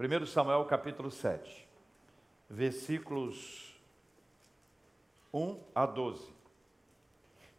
1 Samuel capítulo 7, versículos 1 a 12.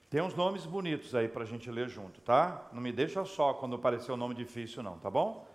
Tem uns nomes bonitos aí para a gente ler junto, tá? Não me deixa só quando aparecer o um nome difícil, não, tá bom?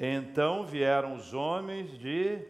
Então vieram os homens de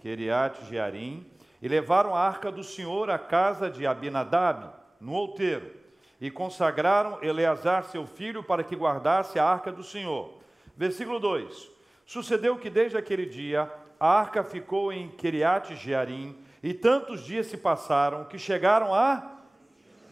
Queriate Jearim e levaram a arca do Senhor à casa de Abinadab, no outeiro, e consagraram Eleazar, seu filho, para que guardasse a arca do Senhor. Versículo 2: Sucedeu que desde aquele dia a arca ficou em Queriate Jearim, e tantos dias se passaram que chegaram a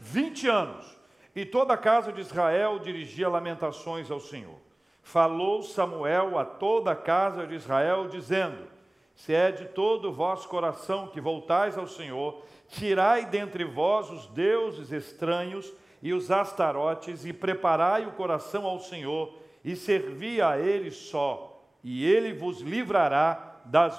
20 anos, e toda a casa de Israel dirigia lamentações ao Senhor. Falou Samuel a toda a casa de Israel, dizendo: Se é de todo o vosso coração que voltais ao Senhor, tirai dentre vós os deuses estranhos e os astarotes, e preparai o coração ao Senhor, e servi a Ele só, e Ele vos livrará das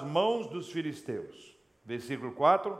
mãos dos filisteus. Versículo 4: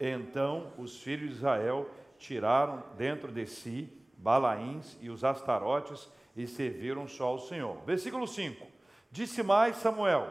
Então os filhos de Israel tiraram dentro de si Balaíns e os astarotes e serviram só ao Senhor. Versículo 5: Disse mais Samuel: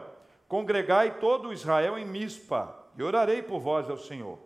Congregai todo Israel em Mispa, e orarei por vós ao Senhor.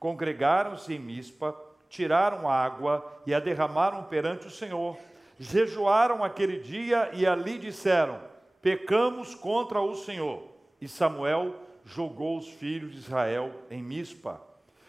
Congregaram-se em Mispa, tiraram água e a derramaram perante o Senhor. Jejuaram aquele dia e ali disseram: Pecamos contra o Senhor. E Samuel jogou os filhos de Israel em Mispa.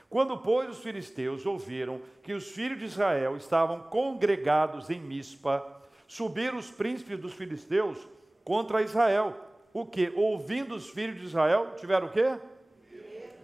Quando, pois, os filisteus ouviram que os filhos de Israel estavam congregados em Mispa, subiram os príncipes dos filisteus contra Israel. O que? Ouvindo os filhos de Israel, tiveram o quê?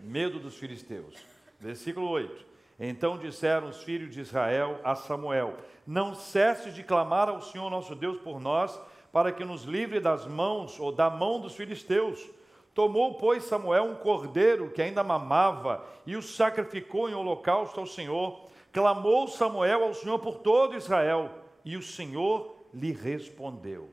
Medo dos filisteus. Versículo 8. Então disseram os filhos de Israel a Samuel: Não cesse de clamar ao Senhor nosso Deus por nós, para que nos livre das mãos ou da mão dos filisteus. Tomou, pois, Samuel um cordeiro que ainda mamava e o sacrificou em holocausto ao Senhor. Clamou Samuel ao Senhor por todo Israel, e o Senhor lhe respondeu.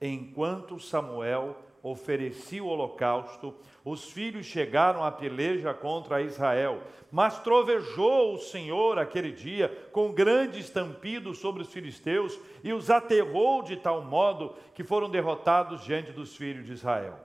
Enquanto Samuel oferecia o holocausto, os filhos chegaram à peleja contra Israel. Mas trovejou o Senhor aquele dia com grande estampido sobre os filisteus e os aterrou de tal modo que foram derrotados diante dos filhos de Israel.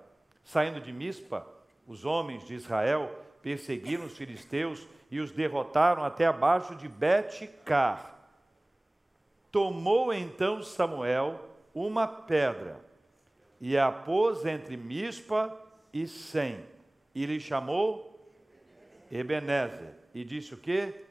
Saindo de Mispa, os homens de Israel perseguiram os filisteus e os derrotaram até abaixo de Bet-Car. Tomou então Samuel uma pedra e a pôs entre Mispa e Sem, e lhe chamou Ebenezer, e disse o quê?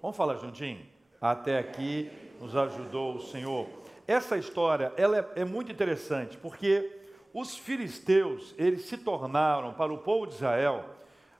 Vamos falar juntinho? Até aqui nos ajudou o Senhor. Essa história ela é, é muito interessante, porque os filisteus, eles se tornaram para o povo de Israel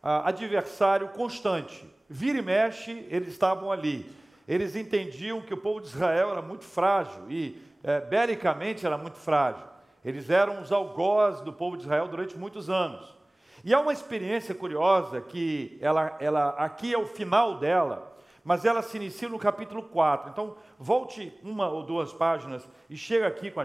adversário constante. Vira e mexe, eles estavam ali eles entendiam que o povo de Israel era muito frágil e, é, belicamente, era muito frágil. Eles eram os algozes do povo de Israel durante muitos anos. E há uma experiência curiosa que ela, ela aqui é o final dela, mas ela se inicia no capítulo 4. Então, volte uma ou duas páginas e chega aqui com a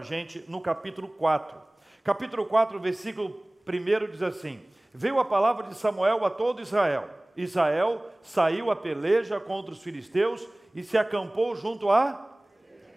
gente no capítulo 4. Capítulo 4, versículo 1 diz assim: Veio a palavra de Samuel a todo Israel. Israel saiu a peleja contra os filisteus e se acampou junto a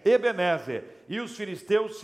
Ebenezer. E os filisteus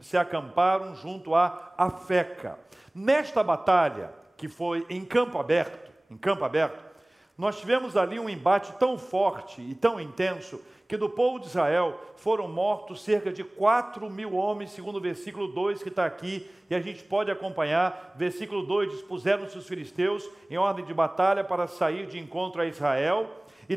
se, acamparam junto a Afeca. Nesta batalha, que foi em campo aberto, em campo aberto, nós tivemos ali um embate tão forte e tão intenso que do povo de Israel foram mortos cerca de 4 mil homens, segundo o versículo 2 que está aqui, e a gente pode acompanhar. Versículo 2: Dispuseram-se os filisteus em ordem de batalha para sair de encontro a Israel, e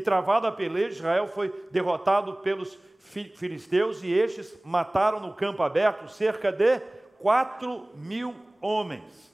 travada a peleja, Israel foi derrotado pelos filisteus, e estes mataram no campo aberto cerca de 4 mil homens.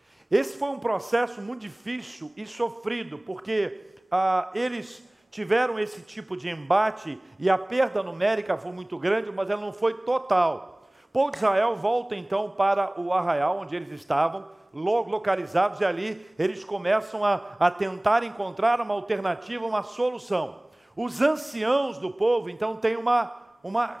Esse foi um processo muito difícil e sofrido, porque ah, eles tiveram esse tipo de embate e a perda numérica foi muito grande, mas ela não foi total. Povo de Israel volta então para o arraial onde eles estavam, localizados, e ali eles começam a, a tentar encontrar uma alternativa, uma solução. Os anciãos do povo então têm uma, uma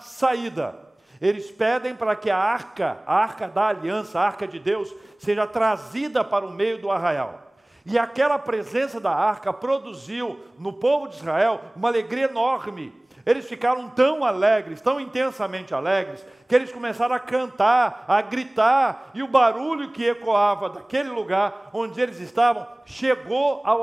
saída. Eles pedem para que a arca, a arca da aliança, a arca de Deus, seja trazida para o meio do arraial. E aquela presença da arca produziu no povo de Israel uma alegria enorme. eles ficaram tão alegres, tão intensamente alegres, que eles começaram a cantar, a gritar, e o barulho que ecoava daquele lugar onde eles estavam chegou ao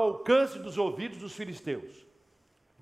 alcance dos ouvidos dos filisteus.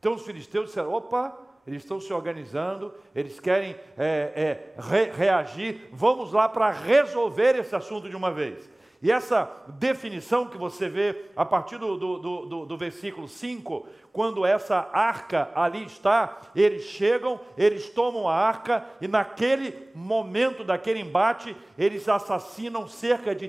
Então os filisteus disseram: opa, eles estão se organizando, eles querem é, é, re, reagir, vamos lá para resolver esse assunto de uma vez. E essa definição que você vê a partir do, do, do, do, versículo 5, quando essa arca ali está, eles chegam, eles tomam a arca, e naquele momento daquele embate, eles assassinam cerca de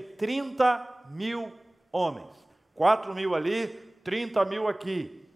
30 mil homens. 4 mil ali, 30 mil aqui.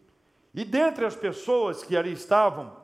E dentre as pessoas que ali estavam,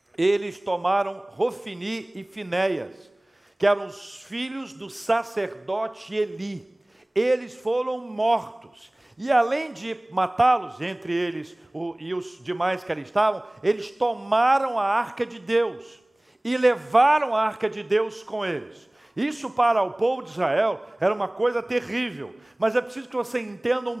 eles tomaram Rofini e Finéias, que eram os filhos do sacerdote Eli. Eles foram mortos. E além de matá-los, entre eles o, e os demais que ali estavam, eles tomaram a arca de Deus e levaram a arca de Deus com eles. Isso para o povo de Israel era uma coisa terrível, mas é preciso que você entenda um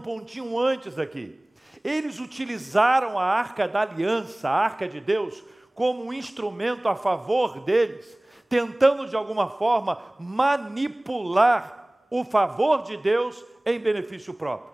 pontinho antes aqui. Eles utilizaram a arca da aliança, a arca de Deus, como um instrumento a favor deles, tentando de alguma forma manipular o favor de Deus em benefício próprio.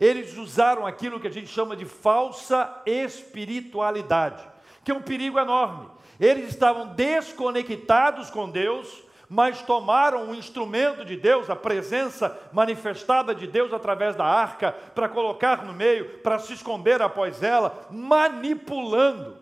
Eles usaram aquilo que a gente chama de falsa espiritualidade, que é um perigo enorme. Eles estavam desconectados com Deus, mas tomaram um instrumento de Deus, a presença manifestada de Deus através da arca, para colocar no meio, para se esconder após ela, manipulando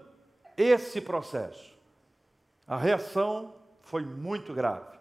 esse processo. A reação foi muito grave.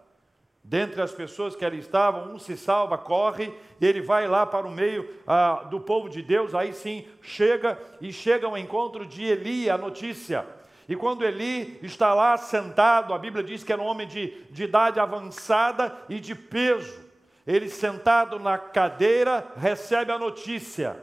Dentre as pessoas que ali estavam, um se salva, corre, e ele vai lá para o meio ah, do povo de Deus, aí sim chega e chega ao encontro de Eli, a notícia. E quando Eli está lá sentado, a Bíblia diz que era um homem de, de idade avançada e de peso. Ele sentado na cadeira recebe a notícia: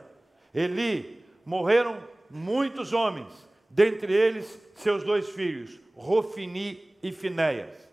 Eli, morreram muitos homens, dentre eles seus dois filhos, Rofini e Finéias.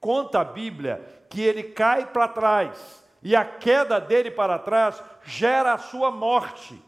Conta a Bíblia que ele cai para trás e a queda dele para trás gera a sua morte.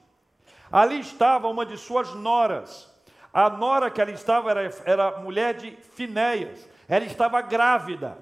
Ali estava uma de suas noras. A nora que ali estava era, era mulher de Finéias. Ela estava grávida.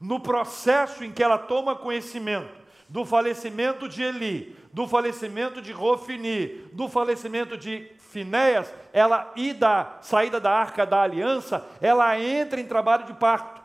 No processo em que ela toma conhecimento do falecimento de Eli, do falecimento de Rofini, do falecimento de Finéias, ela e da saída da arca da aliança, ela entra em trabalho de parto.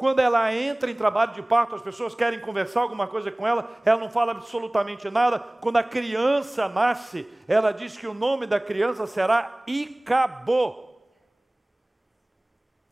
Quando ela entra em trabalho de parto, as pessoas querem conversar alguma coisa com ela, ela não fala absolutamente nada. Quando a criança nasce, ela diz que o nome da criança será Icabô.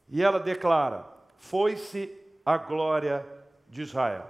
E ela declara: Foi-se a glória de Israel.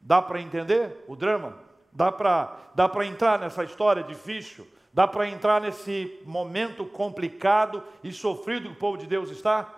Dá para entender o drama? Dá para dá entrar nessa história difícil? Dá para entrar nesse momento complicado e sofrido que o povo de Deus está?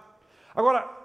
Agora,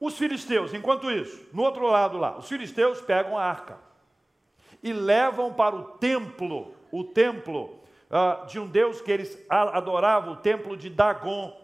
os filisteus, enquanto isso, no outro lado lá, os filisteus pegam a arca e levam para o templo, o templo uh, de um deus que eles adoravam, o templo de Dagon.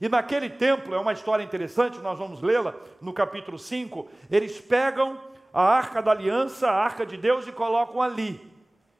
E naquele templo, é uma história interessante, nós vamos lê-la no capítulo 5, eles pegam a arca da aliança, a arca de Deus, e colocam ali.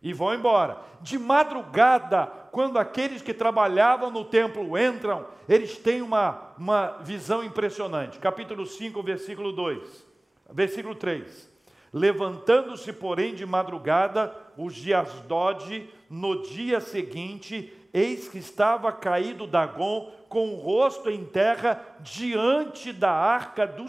E vão embora. De madrugada, quando aqueles que trabalhavam no templo entram, eles têm uma, uma visão impressionante. Capítulo 5, versículo 2. Versículo 3. Levantando-se, porém, de madrugada, os de Asdod, no dia seguinte, eis que estava caído Dagon, com o rosto em terra, diante da arca do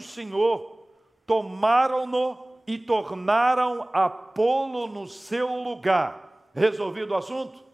Senhor. Tomaram-no e tornaram a pô-lo no seu lugar. Resolvido o assunto?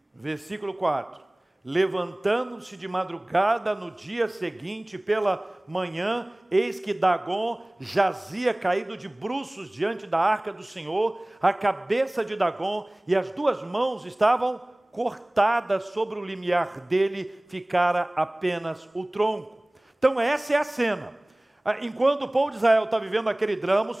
Versículo 4. Levantando-se de madrugada no dia seguinte, pela manhã, eis que Dagon jazia caído de bruços diante da arca do Senhor, a cabeça de Dagon e as duas mãos estavam cortadas sobre o limiar dele, ficara apenas o tronco. Então, essa é a cena. Ah, enquanto o povo de Israel está vivendo aquele drama, os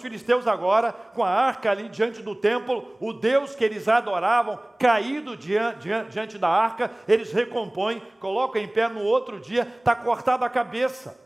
filisteus agora, com a arca ali diante do templo, o Deus que eles adoravam, caído diante, da arca, eles recompõem, colocam em pé no outro dia, está cortada a cabeça.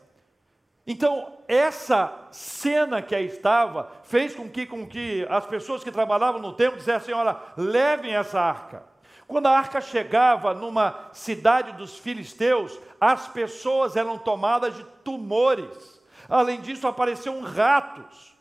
Então, essa cena que aí estava, fez com que, com que as pessoas que trabalhavam no templo dissessem: olha, levem essa arca. Quando a arca chegava numa cidade dos filisteus, as pessoas eram tomadas de tumores. Além disso, apareciam ratos.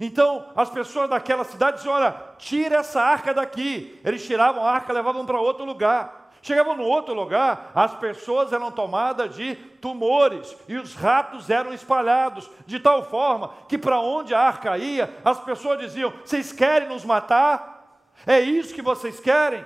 Então, as pessoas daquela cidade diziam: Olha, tira essa arca daqui. Eles tiravam a arca, levavam para outro lugar. Chegavam no outro lugar, as pessoas eram tomadas de tumores e os ratos eram espalhados, de tal forma que para onde a arca ia, as pessoas diziam: Vocês querem nos matar? É isso que vocês querem?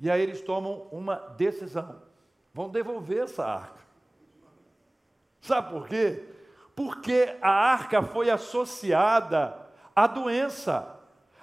E aí eles tomam uma decisão: vão devolver essa arca. Sabe por quê? Porque a arca foi associada à doença.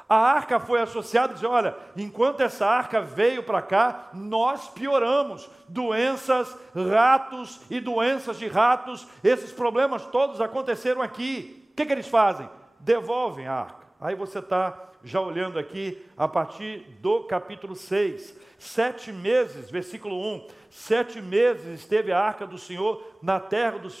A arca foi associada disse: olha, enquanto essa arca veio para cá, nós pioramos. Doenças, ratos e doenças de ratos, esses problemas todos aconteceram aqui. O que, que eles fazem? Devolvem a arca. Aí você está já olhando aqui a partir do capítulo 6. Sete meses, versículo 1. Sete meses esteve a arca do Senhor na terra dos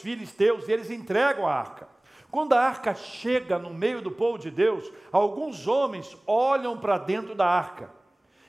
filisteus e eles entregam a arca. Quando a arca chega no meio do povo de Deus, alguns homens olham para dentro da arca.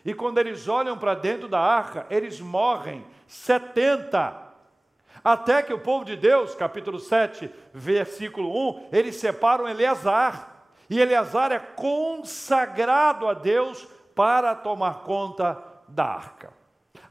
E quando eles olham para dentro da arca, eles morrem 70. Até que o povo de Deus, capítulo 7, versículo 1, eles separam Eleazar. E Eleazar é consagrado a Deus para tomar conta da arca.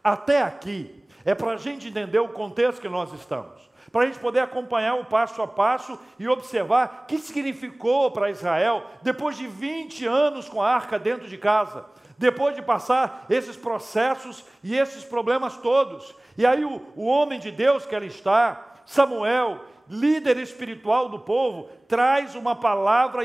Até aqui, é para a gente entender o contexto que nós estamos para a gente poder acompanhar o passo a passo e observar o que significou para Israel, depois de 20 anos com a arca dentro de casa, depois de passar esses processos e esses problemas todos. E aí o, o homem de Deus que ali está, Samuel, líder espiritual do povo, traz uma palavra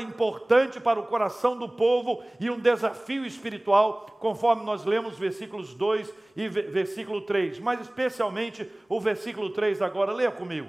importante para o coração do povo e um desafio espiritual, conforme nós lemos versículos 2 e versículo 3, mas especialmente o versículo 3 agora, leia comigo.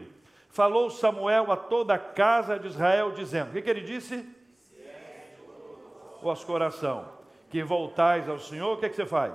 Falou Samuel a toda a casa de Israel, dizendo: O que, que ele disse? Vosso coração, que voltais ao Senhor, o que, que você faz?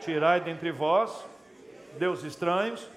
Tirai dentre vós deuses estranhos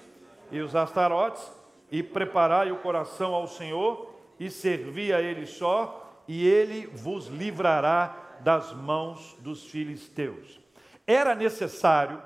e os astarotes e preparai o coração ao Senhor e servi a Ele só, e Ele vos livrará das mãos dos filisteus. Era necessário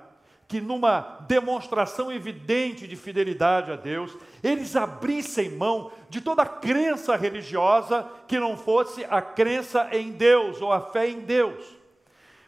que, numa demonstração evidente de fidelidade a Deus, eles abrissem mão de toda crença religiosa que não fosse a crença em Deus ou a fé em Deus.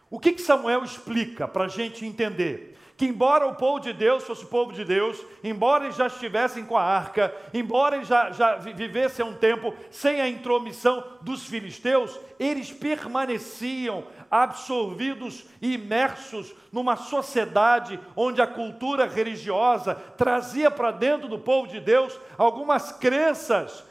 O que, que Samuel explica para a gente entender? Que, embora o povo de Deus fosse povo de Deus, embora eles já estivessem com a arca, embora eles já, já vivessem um tempo sem a intromissão dos filisteus, eles permaneciam absorvidos e imersos numa sociedade onde a cultura religiosa trazia para dentro do povo de Deus algumas crenças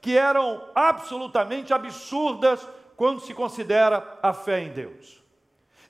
que eram absolutamente absurdas quando se considera a fé em Deus.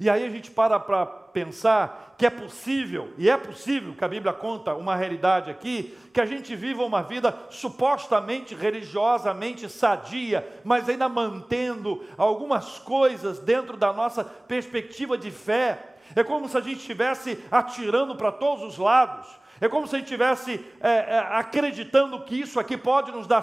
E aí a gente para para pensar que é possível, e é possível que a Bíblia conta uma realidade aqui, que a gente viva uma vida supostamente religiosamente sadia, mas ainda mantendo algumas coisas dentro da nossa perspectiva de fé. É como se a gente estivesse atirando para todos os lados. É como se a gente estivesse é, é, acreditando que isso aqui pode nos dar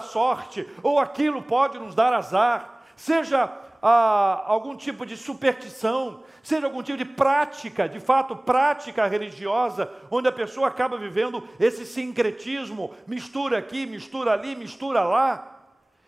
sorte, ou aquilo pode nos dar azar. Seja ah, algum tipo de superstição, seja algum tipo de prática, de fato, prática religiosa, onde a pessoa acaba vivendo esse sincretismo, mistura aqui, mistura ali, mistura lá.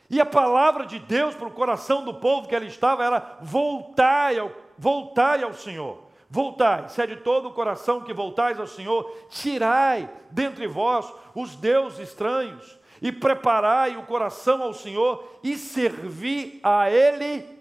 E a palavra de Deus para o coração do povo que ali estava era: voltai ao, voltai ao Senhor. Voltai, se é de todo o coração que voltais ao Senhor, tirai dentre vós os deuses estranhos e preparai o coração ao Senhor e servi a Ele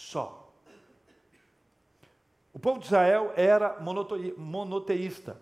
só. O povo de Israel era monoteísta,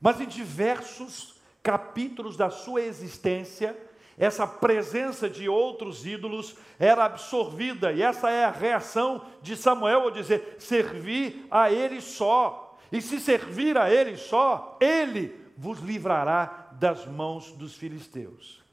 mas em diversos capítulos da sua existência, essa presença de outros ídolos era absorvida, e essa é a reação de Samuel ao dizer: servir a ele só, e se servir a ele só, ele vos livrará das mãos dos filisteus.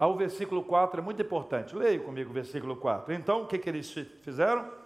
Ao versículo 4 é muito importante, leia comigo o versículo 4. Então, o que, que eles fizeram?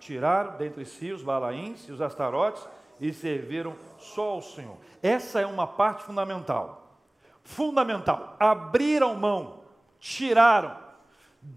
tiraram dentre si os balaíns e os astarotes e serviram só ao Senhor. Essa é uma parte fundamental. Fundamental. Abriram mão, tiraram,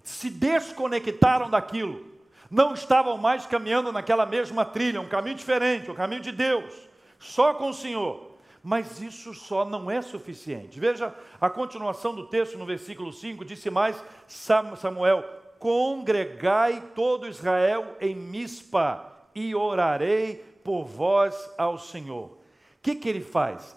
se desconectaram daquilo. não estavam mais caminhando naquela mesma trilha, um caminho diferente, o um caminho de Deus, só com o Senhor. Mas isso só não é suficiente. Veja a continuação do texto no versículo 5: disse mais Samuel: Congregai todo Israel em Mispa, e orarei por vós ao Senhor. O que, que ele faz?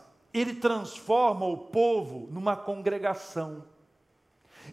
Ele transforma o povo numa congregação.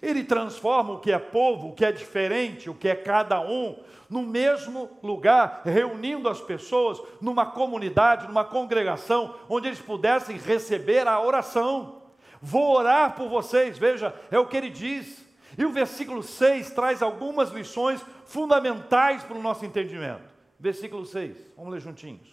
Ele transforma o que é povo, o que é diferente, o que é cada um, no mesmo lugar, reunindo as pessoas numa comunidade, numa congregação, onde eles pudessem receber a oração. Vou orar por vocês, veja, é o que ele diz. E o versículo 6 traz algumas lições fundamentais para o nosso entendimento. Versículo 6, vamos ler juntinhos.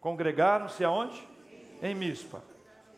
Congregaram-se aonde? Em Mispa.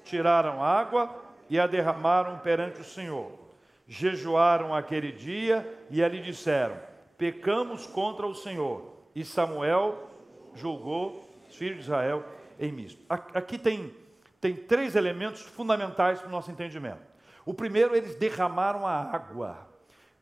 Tiraram água e a derramaram perante o Senhor. Jejuaram aquele dia e ali disseram: pecamos contra o Senhor. E Samuel julgou os filhos de Israel em Mispa. Aqui tem, tem três elementos fundamentais para o nosso entendimento. O primeiro, eles derramaram a água,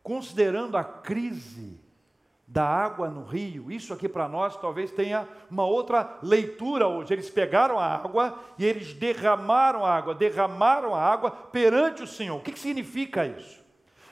considerando a crise da água no rio. Isso aqui para nós talvez tenha uma outra leitura hoje. Eles pegaram a água e eles derramaram a água, derramaram a água perante o Senhor. O que, que significa isso?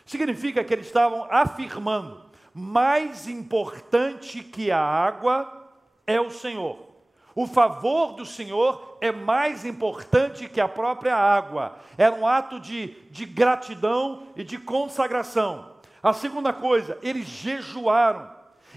Significa que eles estavam afirmando mais importante que a água é o Senhor. O favor do Senhor é mais importante que a própria água. Era um ato de, de gratidão e de consagração. A segunda coisa, eles jejuaram.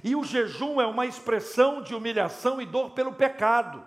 E o jejum é uma expressão de humilhação e dor pelo pecado.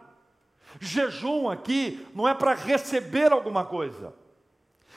Jejum aqui não é para receber alguma coisa.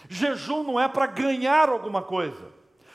Jejum não é para ganhar alguma coisa.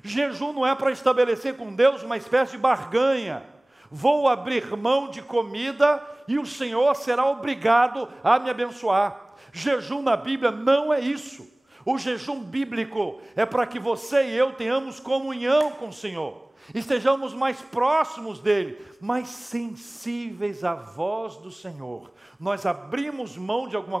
Jejum não é para estabelecer com Deus uma espécie de barganha. Vou abrir mão de comida e o Senhor será obrigado a me abençoar. Jejum na Bíblia não é isso. O jejum bíblico é para que você e eu tenhamos comunhão com o Senhor, estejamos mais próximos dele, mais sensíveis à voz do Senhor. Nós abrimos mão de alguma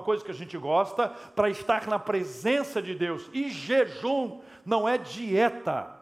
coisa que a gente gosta para estar na presença de Deus. E jejum não é dieta.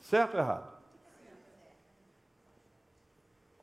Certo ou errado?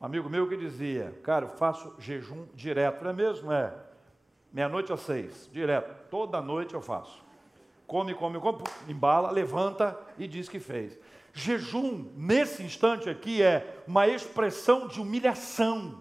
Um amigo meu que dizia, cara, eu faço jejum direto. Não é mesmo? É. Meia-noite às seis, direto. Toda noite eu faço. Come, come, come, embala, levanta e diz que fez. Jejum, nesse instante aqui, é uma expressão de humilhação.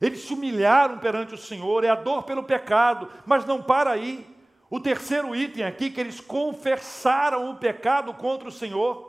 Eles se humilharam perante o Senhor, é a dor pelo pecado, mas não para aí. O terceiro item aqui, que eles confessaram o pecado contra o Senhor.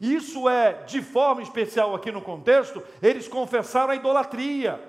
Isso é, de forma especial aqui no contexto, eles confessaram a idolatria.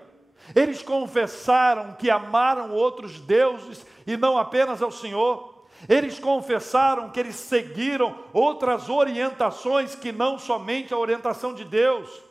Eles confessaram que amaram outros deuses e não apenas ao Senhor. Eles confessaram que eles seguiram outras orientações que não somente a orientação de Deus.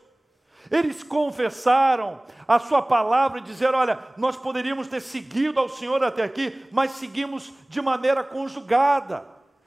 Eles confessaram a sua palavra e dizer: olha, nós poderíamos ter seguido ao Senhor até aqui, mas seguimos de maneira conjugada,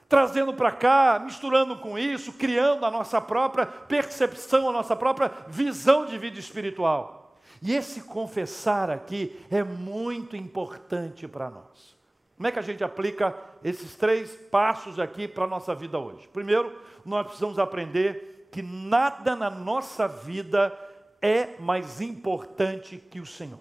trazendo para cá, misturando com isso, criando a nossa própria percepção, a nossa própria visão de vida espiritual. E esse confessar aqui é muito importante para nós. Como é que a gente aplica esses três passos aqui para a nossa vida hoje? Primeiro, nós precisamos aprender que nada na nossa vida é mais importante que o Senhor.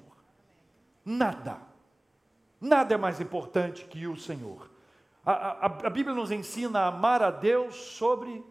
Nada. Nada é mais importante que o Senhor. A, a, a Bíblia nos ensina a amar a Deus sobre,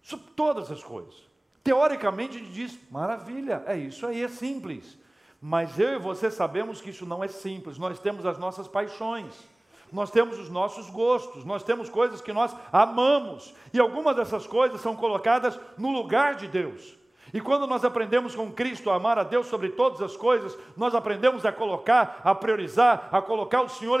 sobre todas as coisas. Teoricamente, a gente diz: maravilha, é isso aí, é simples. Mas eu e você sabemos que isso não é simples. Nós temos as nossas paixões nós temos os nossos gostos, nós temos coisas que nós amamos, e algumas dessas coisas são colocadas no lugar de Deus. E quando nós aprendemos com Cristo a amar a Deus sobre todas as coisas, nós aprendemos a colocar, a priorizar, a colocar o Senhor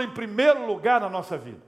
em primeiro lugar na nossa vida.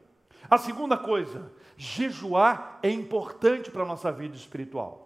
A segunda coisa, jejuar é importante para a nossa vida espiritual.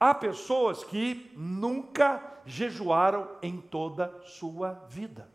Há pessoas que nunca jejuaram em toda sua vida.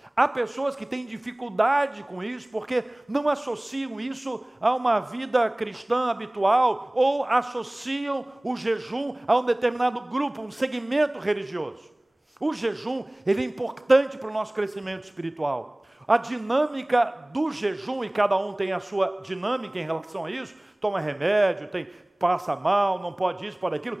Há pessoas que têm dificuldade com isso porque não associam isso a uma vida cristã habitual ou associam o jejum a um determinado grupo, um segmento religioso. O jejum ele é importante para o nosso crescimento espiritual. A dinâmica do jejum, e cada um tem a sua dinâmica em relação a isso, toma remédio, tem passa mal, não pode isso, pode aquilo.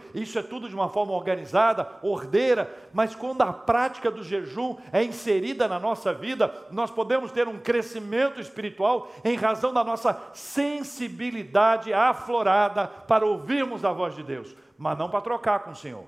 Isso é tudo de uma forma organizada, ordeira, mas quando a prática do jejum é inserida na nossa vida, nós podemos ter um crescimento espiritual em razão da nossa sensibilidade aflorada para ouvirmos a voz de Deus, mas não para trocar com o Senhor.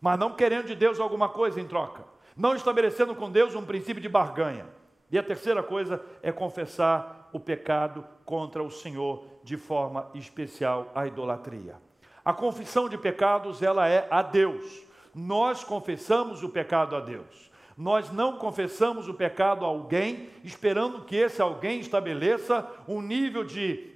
Mas não querendo de Deus alguma coisa em troca. Não estabelecendo com Deus um princípio de barganha. E a terceira coisa é confessar o pecado contra o Senhor de forma especial a idolatria. A confissão de pecados, ela é a Deus. Nós confessamos o pecado a Deus. Nós não confessamos o pecado a alguém, esperando que esse alguém estabeleça um nível de,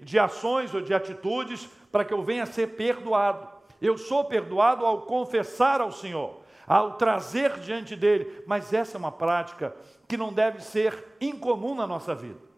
de ações ou de atitudes para que eu venha a ser perdoado. Eu sou perdoado ao confessar ao Senhor, ao trazer diante dele, mas essa é uma prática que não deve ser incomum na nossa vida.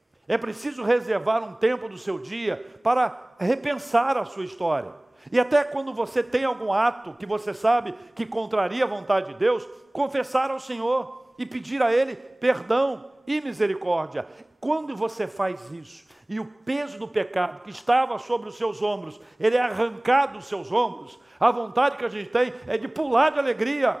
É preciso reservar um tempo do seu dia para repensar a sua história. E até quando você tem algum ato que você sabe que contraria a vontade de Deus, confessar ao Senhor e pedir a Ele perdão e misericórdia. Quando você faz isso e o peso do pecado que estava sobre os seus ombros, ele é arrancado dos seus ombros, a vontade que a gente tem é de pular de alegria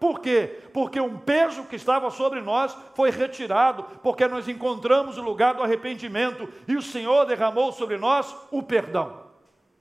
por quê? Porque um peso que estava sobre nós foi retirado, porque nós encontramos o lugar do arrependimento e o Senhor derramou sobre nós o perdão.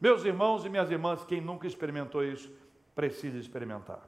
Meus irmãos e minhas irmãs, quem nunca experimentou isso, precisa experimentar.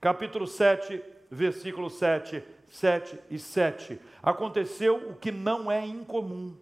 Capítulo 7, versículo 7, 7 e 7. Aconteceu o que não é incomum.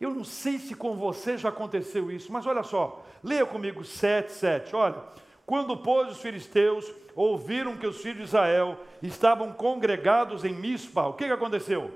Eu não sei se com você já aconteceu isso, mas olha só, leia comigo 7, 7. Olha, quando, pois, os filisteus ouviram que os filhos de Israel estavam congregados em Mispa, o que, que aconteceu?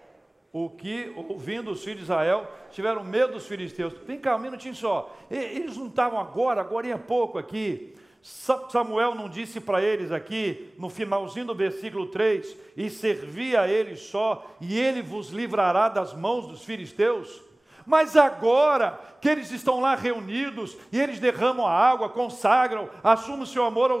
O que, ouvindo os filhos de Israel, tiveram medo dos filisteus. Vem cá, um minutinho só. Eles não estavam agora, agora em pouco aqui. Samuel não disse para eles aqui, no finalzinho do versículo 3, e servia a eles só, e ele vos livrará das mãos dos filisteus? Mas agora que eles estão lá reunidos e eles derramam a água, consagram, assumem seu amor ao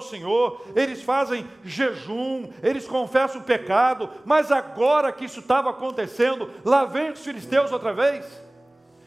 Senhor, eles fazem jejum, eles confessam o pecado, mas agora que isso estava acontecendo, lá vem os filisteus outra vez.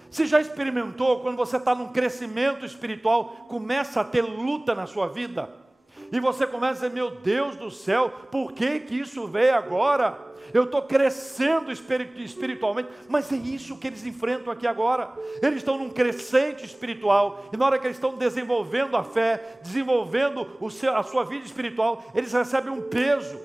Você já experimentou quando você está num crescimento espiritual, começa a ter luta na sua vida? E você começa a dizer, meu Deus do céu, por que que isso veio agora? eu estou crescendo espiritualmente, mas é isso que eles enfrentam aqui agora. Eles estão num crescente espiritual, e na hora que eles estão desenvolvendo a fé, desenvolvendo seu, a sua vida espiritual, eles recebem um peso,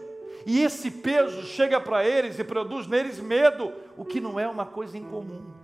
e esse peso chega para eles e produz neles medo, o que não é uma coisa incomum.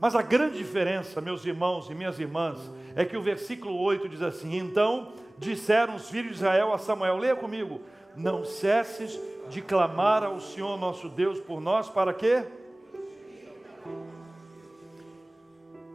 Mas a grande diferença, meus irmãos e minhas irmãs, é que o versículo 8 diz assim: Então disseram os filhos de Israel a Samuel, leia comigo, não cesses de clamar ao Senhor nosso Deus por nós, para quê?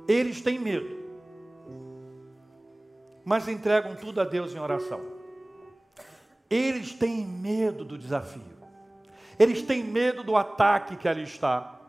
Eles têm medo, mas entregam tudo a Deus em oração. Eles têm medo do desafio, eles têm medo do ataque que ali está.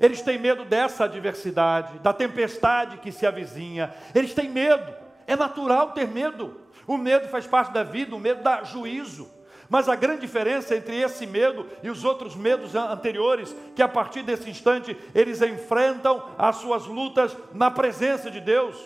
Eles têm medo dessa adversidade, da tempestade que se avizinha. Eles têm medo. É natural ter medo. O medo faz parte da vida, o medo dá juízo. Mas a grande diferença entre esse medo e os outros medos anteriores, que a partir desse instante eles enfrentam as suas lutas na presença de Deus.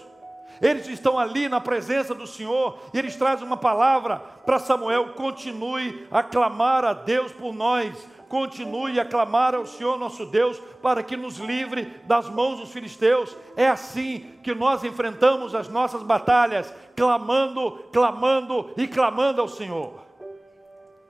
Eles estão ali na presença do Senhor e eles trazem uma palavra para Samuel: continue a clamar a Deus por nós, continue a clamar ao Senhor nosso Deus para que nos livre das mãos dos filisteus. É assim que nós enfrentamos as nossas batalhas, clamando, clamando e clamando ao Senhor.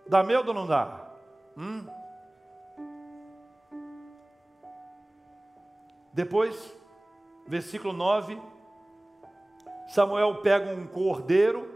Dá medo ou não dá? Hum? Depois, versículo 9, Samuel pega um cordeiro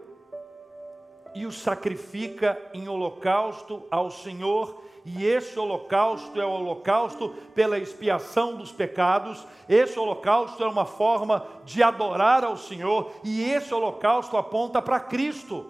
e o sacrifica em holocausto ao Senhor, e esse holocausto é o holocausto pela expiação dos pecados, esse holocausto é uma forma de adorar ao Senhor, e esse holocausto aponta para Cristo.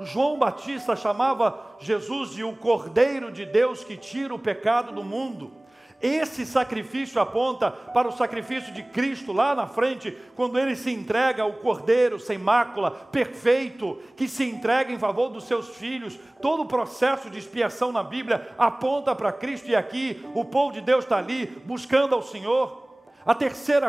João Batista chamava Jesus de o Cordeiro de Deus que tira o pecado do mundo. Esse sacrifício aponta para o sacrifício de Cristo lá na frente, quando ele se entrega ao Cordeiro sem mácula, perfeito, que se entrega em favor dos seus filhos. Todo o processo de expiação na Bíblia aponta para Cristo, e aqui o povo de Deus está ali buscando ao Senhor. A terceira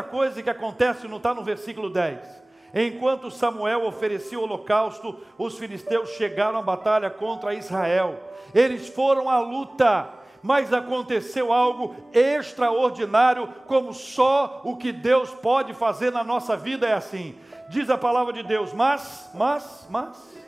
coisa que acontece não está no versículo 10. Enquanto Samuel oferecia o holocausto, os filisteus chegaram à batalha contra Israel. Eles foram à luta mas aconteceu algo extraordinário, como só o que Deus pode fazer na nossa vida é assim. Diz a palavra de Deus, mas, mas, mas,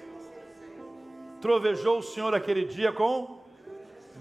trovejou o Senhor aquele dia com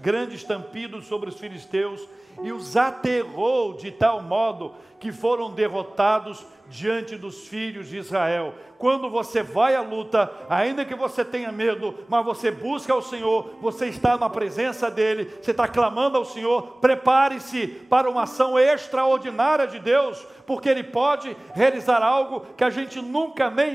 grande estampido sobre os filisteus e os aterrou de tal modo que foram derrotados diante dos filhos de Israel. Quando você vai à luta, ainda que você tenha medo, mas você busca o Senhor, você está na presença dEle, você está clamando ao Senhor, prepare-se para uma ação extraordinária de Deus, porque Ele pode realizar algo que a gente nunca nem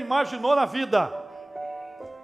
imaginou na vida.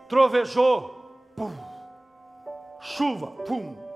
Trovejou, pum, chuva, pum,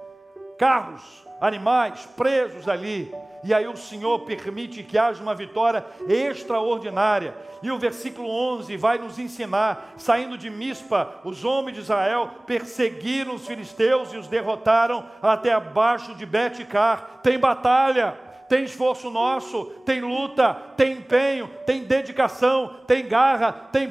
carros, animais presos ali, e aí o Senhor permite que haja uma vitória extraordinária. E o versículo 11 vai nos ensinar: saindo de Mispa, os homens de Israel perseguiram os filisteus e os derrotaram até abaixo de Betcar. Tem batalha, tem esforço nosso, tem luta, tem empenho, tem dedicação, tem garra, tem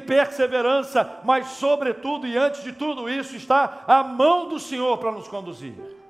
perseverança, mas, sobretudo e antes de tudo isso, está a mão do Senhor para nos conduzir.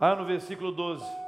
Ah, no versículo 12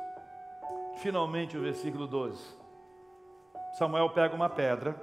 finalmente o versículo 12. Samuel pega uma pedra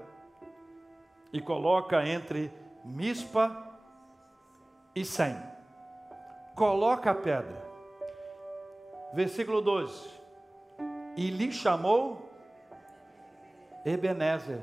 e coloca entre Mispa e Sem. Coloca a pedra. Versículo 12. E lhe chamou Ebenezer.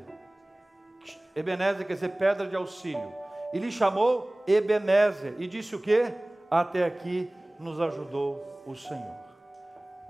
Ebenezer quer dizer pedra de auxílio. E lhe chamou Ebenezer. E disse o que? Até aqui nos ajudou o Senhor.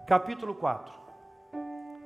Capítulo 4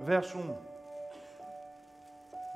verso 1.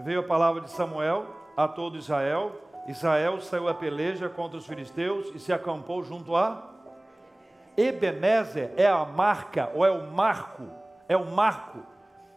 Veio a palavra de Samuel a todo Israel. Israel saiu a peleja contra os filisteus e se acampou junto a Ebenezer é a marca ou é o marco, é o marco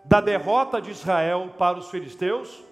da derrota de Israel para os filisteus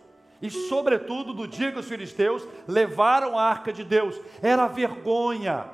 e sobretudo do dia que os filisteus levaram a arca de Deus. Era vergonha,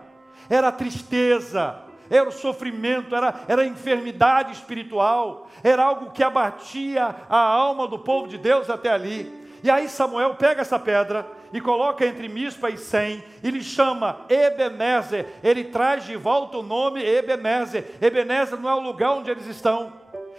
era tristeza, era o sofrimento, era, era a enfermidade espiritual, era algo que abatia a alma do povo de Deus até ali. E aí Samuel pega essa pedra e coloca entre Mispa e Sem, e lhe chama Ebenezer, ele traz de volta o nome Ebenezer. Ebenezer não é o lugar onde eles estão.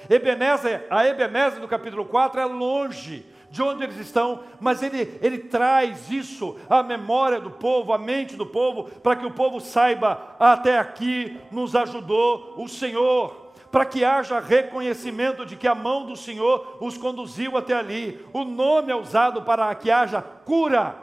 Ebenezer, a Ebenezer do capítulo 4 é longe, de onde eles estão, mas ele, ele traz isso à memória do povo, à mente do povo, para que o povo saiba: até aqui nos ajudou o Senhor, para que haja reconhecimento de que a mão do Senhor os conduziu até ali. O nome é usado para que haja cura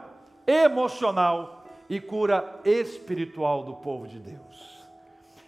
emocional e cura espiritual do povo de Deus.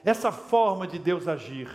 Essa forma de Deus agir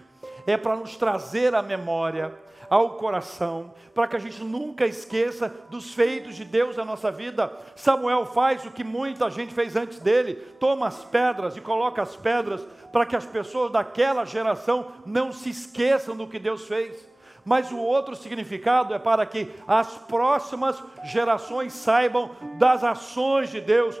é para nos trazer à memória ao coração, para que a gente nunca esqueça dos feitos de Deus na nossa vida. Samuel faz o que muita gente fez antes dele: toma as pedras e coloca as pedras para que as pessoas daquela geração não se esqueçam do que Deus fez. Mas o outro significado é para que as próximas gerações saibam das ações de Deus,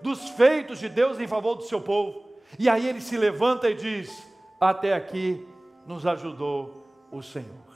dos feitos de Deus em favor do seu povo. E aí ele se levanta e diz: Até aqui nos ajudou o Senhor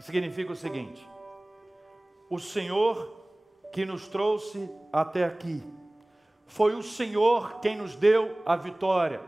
significa o seguinte: o Senhor que nos trouxe até aqui, foi o Senhor quem nos deu a vitória.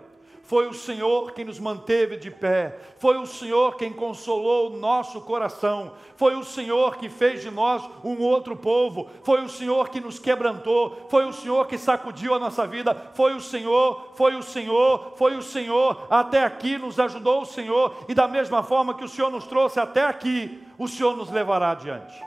Foi o Senhor quem nos manteve de pé, foi o Senhor quem consolou o nosso coração, foi o Senhor que fez de nós um outro povo, foi o Senhor que nos quebrantou, foi o Senhor que sacudiu a nossa vida, foi o Senhor, foi o Senhor, foi o Senhor, até aqui nos ajudou o Senhor, e da mesma forma que o Senhor nos trouxe até aqui, o Senhor nos levará adiante.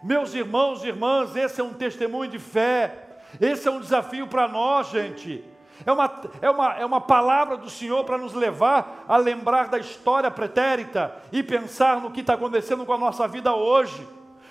Meus irmãos e irmãs, esse é um testemunho de fé, esse é um desafio para nós, gente. É uma, é uma, é uma palavra do Senhor para nos levar a lembrar da história pretérita e pensar no que está acontecendo com a nossa vida hoje.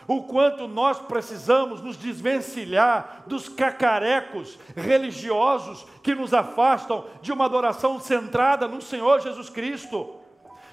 O quanto nós precisamos nos desvencilhar dos cacarecos religiosos que nos afastam de uma adoração centrada no Senhor Jesus Cristo.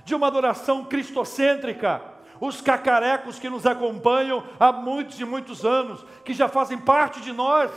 de uma adoração cristocêntrica. Os cacarecos que nos acompanham há muitos e muitos anos, que já fazem parte de nós,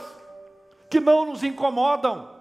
que não nos incomodam,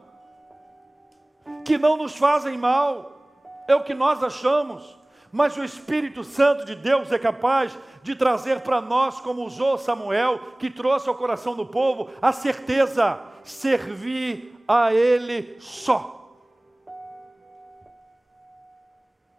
que não nos fazem mal, é o que nós achamos, mas o Espírito Santo de Deus é capaz de trazer para nós, como usou Samuel, que trouxe ao coração do povo, a certeza: servir a Ele só.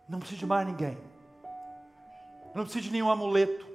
Não precisa de mais ninguém. Não precisa de nenhum amuleto.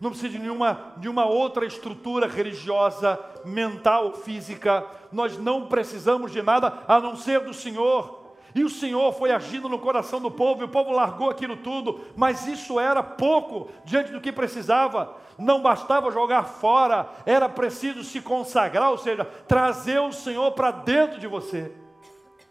Não precisa de nenhuma, de uma outra estrutura religiosa, mental, física. Nós não precisamos de nada a não ser do Senhor. E o Senhor foi agindo no coração do povo, e o povo largou aquilo tudo, mas isso era pouco diante do que precisava. Não bastava jogar fora, era preciso se consagrar, ou seja, trazer o Senhor para dentro de você.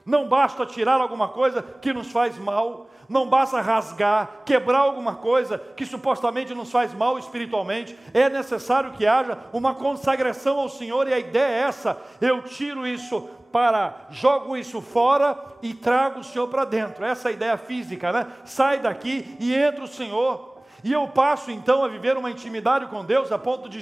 Não basta tirar alguma coisa que nos faz mal, não basta rasgar, quebrar alguma coisa que supostamente nos faz mal espiritualmente, é necessário que haja uma consagração ao Senhor, e a ideia é essa: eu tiro isso para, jogo isso fora e trago o Senhor para dentro. Essa é a ideia física, né? Sai daqui e entra o Senhor. E eu passo então a viver uma intimidade com Deus a ponto de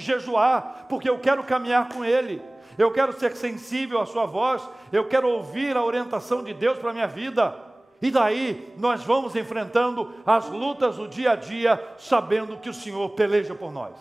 jejuar, porque eu quero caminhar com Ele eu quero ser sensível à Sua voz, eu quero ouvir a orientação de Deus para a minha vida. E daí nós vamos enfrentando as lutas do dia a dia, sabendo que o Senhor peleja por nós.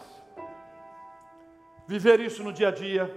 Viver isso no dia a dia,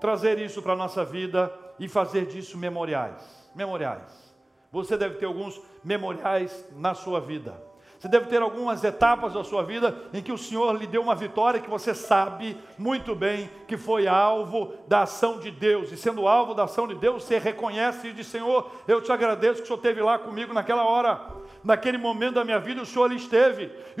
trazer isso para a nossa vida e fazer disso memoriais. Memoriais. Você deve ter alguns memoriais na sua vida. Você deve ter algumas etapas da sua vida em que o Senhor lhe deu uma vitória que você sabe muito bem que foi alvo da ação de Deus. E sendo alvo da ação de Deus, você reconhece e diz: Senhor, eu te agradeço que o Senhor esteve lá comigo naquela hora. Naquele momento da minha vida, o Senhor ali esteve, e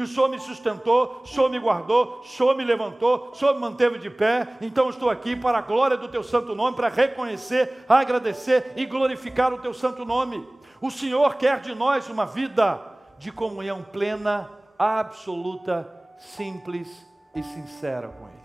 o Senhor me sustentou, o Senhor me guardou, o Senhor me levantou, o Senhor me manteve de pé. Então estou aqui para a glória do teu santo nome, para reconhecer, agradecer e glorificar o teu santo nome. O Senhor quer de nós uma vida de comunhão plena, absoluta, simples e sincera com Ele.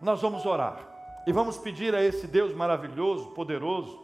Nós vamos orar e vamos pedir a esse Deus maravilhoso, poderoso,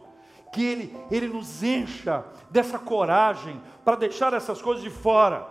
que Ele, Ele nos encha dessa coragem para deixar essas coisas de fora,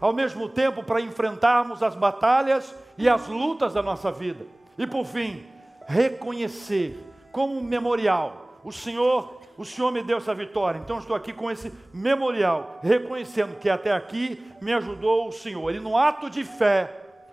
ao mesmo tempo para enfrentarmos as batalhas e as lutas da nossa vida. E por fim, reconhecer como um memorial o Senhor o Senhor me deu essa vitória. Então estou aqui com esse memorial, reconhecendo que até aqui me ajudou o Senhor. E no ato de fé,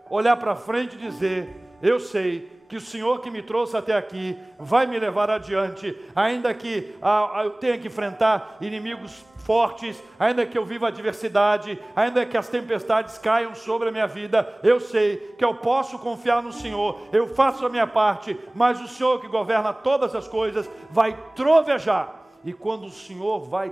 olhar para frente e dizer: Eu sei que o Senhor que me trouxe até aqui vai me levar adiante, ainda que ah, ah, eu tenha que enfrentar inimigos fortes, ainda que eu viva adversidade, ainda que as tempestades caiam sobre a minha vida, eu sei que eu posso confiar no Senhor, eu faço a minha parte, mas o Senhor que governa todas as coisas vai trovejar, e quando o Senhor vai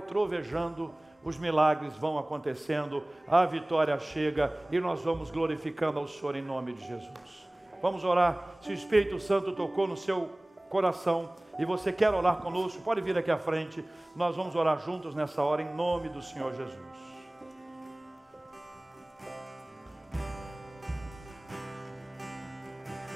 trovejando, os milagres vão acontecendo, a vitória chega e nós vamos glorificando ao Senhor em nome de Jesus. Vamos orar. Se o Espírito Santo tocou no seu coração e você quer orar conosco, pode vir aqui à frente. Nós vamos orar juntos nessa hora em nome do Senhor Jesus.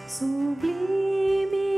Sublime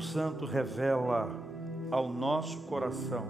Espírito Santo revela ao nosso coração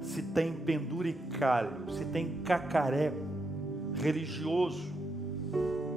se tem penduricalho, se tem cacareco religioso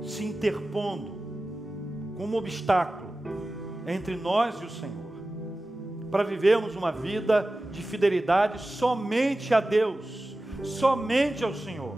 se interpondo como obstáculo entre nós e o Senhor, para vivermos uma vida de fidelidade somente a Deus, somente ao Senhor.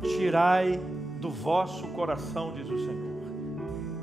Tirai do vosso coração, diz o Senhor.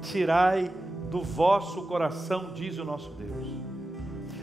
Tirai do vosso coração, diz o nosso Deus.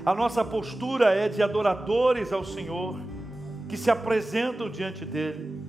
A nossa postura é de adoradores ao Senhor, que se apresentam diante dele,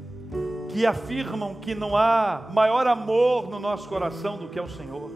que afirmam que não há maior amor no nosso coração do que é o Senhor,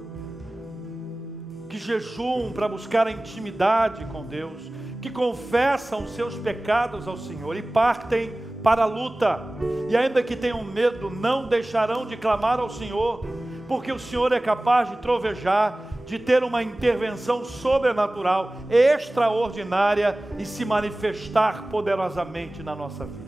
que jejuam para buscar a intimidade com Deus, que confessam seus pecados ao Senhor e partem para a luta, e ainda que tenham medo, não deixarão de clamar ao Senhor, porque o Senhor é capaz de trovejar, de ter uma intervenção sobrenatural, extraordinária e se manifestar poderosamente na nossa vida.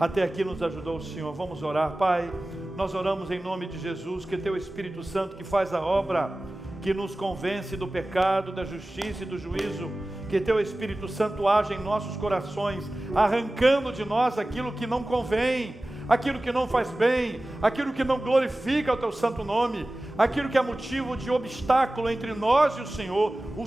Até aqui nos ajudou o Senhor. Vamos orar, Pai. Nós oramos em nome de Jesus, que teu Espírito Santo que faz a obra, que nos convence do pecado, da justiça e do juízo, que teu Espírito Santo age em nossos corações, arrancando de nós aquilo que não convém, aquilo que não faz bem, aquilo que não glorifica o teu santo nome, aquilo que é motivo de obstáculo entre nós e o Senhor. O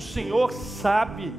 Senhor sabe.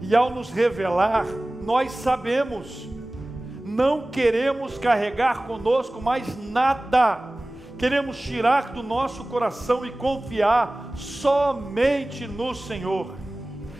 E ao nos revelar, nós sabemos não queremos carregar conosco mais nada, queremos tirar do nosso coração e confiar somente no Senhor.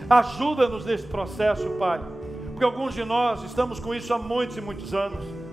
Ajuda-nos nesse processo, Pai, porque alguns de nós estamos com isso há muitos e muitos anos.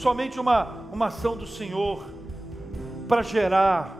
Somente uma, uma ação do Senhor para gerar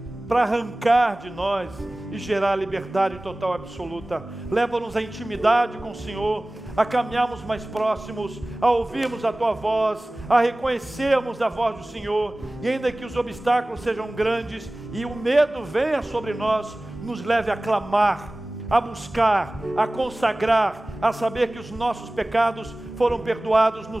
para arrancar de nós e gerar liberdade total absoluta. Leva-nos à intimidade com o Senhor, a caminharmos mais próximos, a ouvirmos a tua voz, a reconhecermos a voz do Senhor, e ainda que os obstáculos sejam grandes e o medo venha sobre nós, nos leve a clamar, a buscar, a consagrar, a saber que os nossos pecados foram perdoados no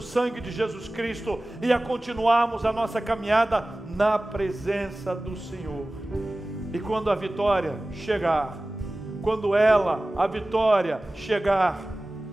sangue de Jesus Cristo e a continuarmos a nossa caminhada na presença do Senhor. E quando a vitória chegar, quando ela, a vitória, chegar,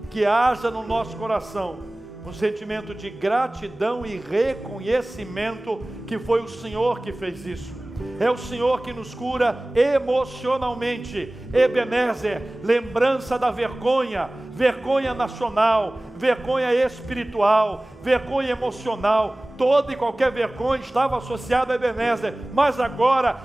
que haja no nosso coração um sentimento de gratidão e reconhecimento que foi o Senhor que fez isso. É o Senhor que nos cura emocionalmente. Ebenezer, lembrança da vergonha, vergonha nacional, vergonha espiritual, vergonha emocional, toda e qualquer vergonha estava associada a Ebenezer, mas agora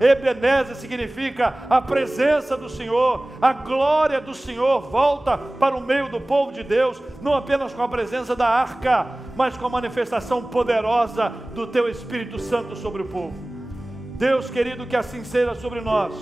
Ebenezer significa a presença do Senhor, a glória do Senhor volta para o meio do povo de Deus, não apenas com a presença da arca, mas com a manifestação poderosa do teu Espírito Santo sobre o povo. Deus querido, que assim seja sobre nós,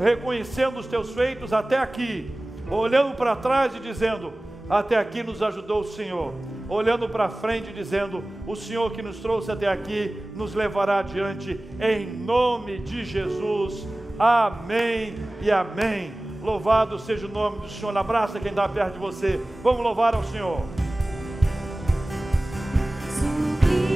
reconhecendo os teus feitos até aqui, olhando para trás e dizendo: Até aqui nos ajudou o Senhor, olhando para frente e dizendo: O Senhor que nos trouxe até aqui nos levará adiante, em nome de Jesus. Amém e amém. Louvado seja o nome do Senhor. Abraça quem está perto de você. Vamos louvar ao Senhor.